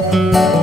Música